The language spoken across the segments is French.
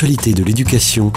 L'actualité de l'éducation,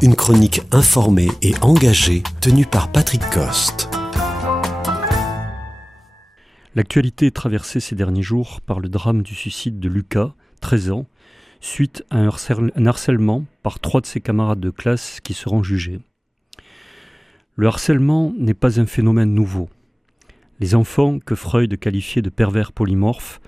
une chronique informée et engagée tenue par Patrick Coste. L'actualité est traversée ces derniers jours par le drame du suicide de Lucas, 13 ans, suite à un harcèlement par trois de ses camarades de classe qui seront jugés. Le harcèlement n'est pas un phénomène nouveau. Les enfants, que Freud qualifiait de pervers polymorphes,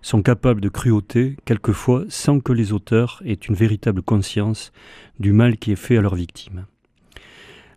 sont capables de cruauté, quelquefois sans que les auteurs aient une véritable conscience du mal qui est fait à leurs victimes.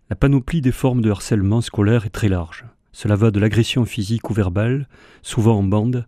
La panoplie des formes de harcèlement scolaire est très large. Cela va de l'agression physique ou verbale, souvent en bande,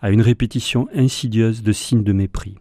à une répétition insidieuse de signes de mépris.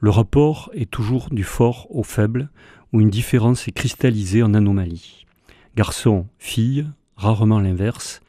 Le rapport est toujours du fort au faible, où une différence est cristallisée en anomalie. Garçon, fille, rarement l'inverse,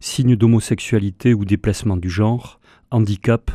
signes d'homosexualité ou déplacement du genre, handicap,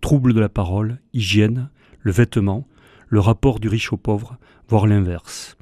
troubles de la parole, hygiène, le vêtement, le rapport du riche au pauvre, voire l'inverse.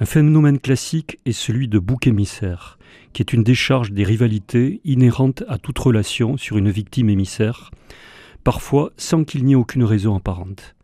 Un phénomène classique est celui de bouc émissaire, qui est une décharge des rivalités inhérentes à toute relation sur une victime émissaire, parfois sans qu'il n'y ait aucune raison apparente.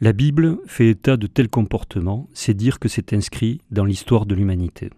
La Bible fait état de tels comportements, c'est dire que c'est inscrit dans l'histoire de l'humanité.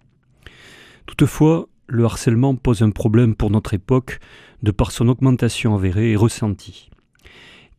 Toutefois, le harcèlement pose un problème pour notre époque de par son augmentation avérée et ressentie.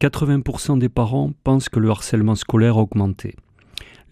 80% des parents pensent que le harcèlement scolaire a augmenté.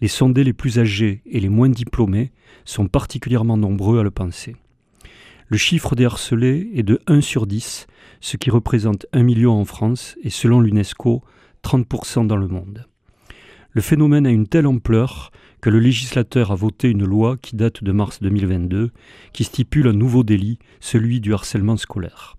Les sondés les plus âgés et les moins diplômés sont particulièrement nombreux à le penser. Le chiffre des harcelés est de 1 sur 10, ce qui représente 1 million en France et selon l'UNESCO 30% dans le monde. Le phénomène a une telle ampleur que le législateur a voté une loi qui date de mars 2022 qui stipule un nouveau délit, celui du harcèlement scolaire.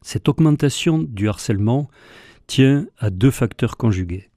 Cette augmentation du harcèlement tient à deux facteurs conjugués.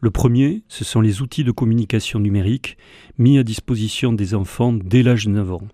Le premier, ce sont les outils de communication numérique mis à disposition des enfants dès l'âge de 9 ans.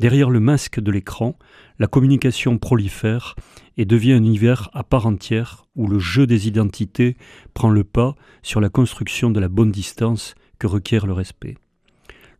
Derrière le masque de l'écran, la communication prolifère et devient un univers à part entière où le jeu des identités prend le pas sur la construction de la bonne distance que requiert le respect.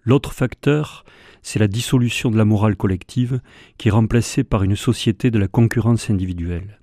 L'autre facteur, c'est la dissolution de la morale collective qui est remplacée par une société de la concurrence individuelle.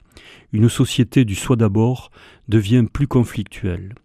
Une société du soi d'abord devient plus conflictuelle.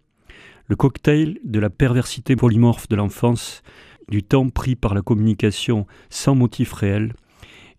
Le cocktail de la perversité polymorphe de l'enfance, du temps pris par la communication sans motif réel,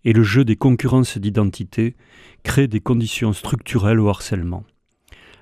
et le jeu des concurrences d'identité crée des conditions structurelles au harcèlement.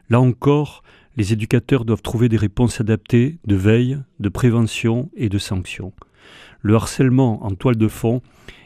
Là encore, les éducateurs doivent trouver des réponses adaptées de veille, de prévention et de sanction. Le harcèlement en toile de fond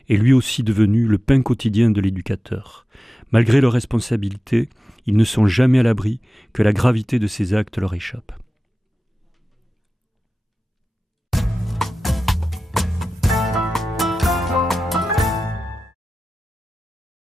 est lui aussi devenu le pain quotidien de l'éducateur. Malgré leurs responsabilités, ils ne sont jamais à l'abri que la gravité de ces actes leur échappe.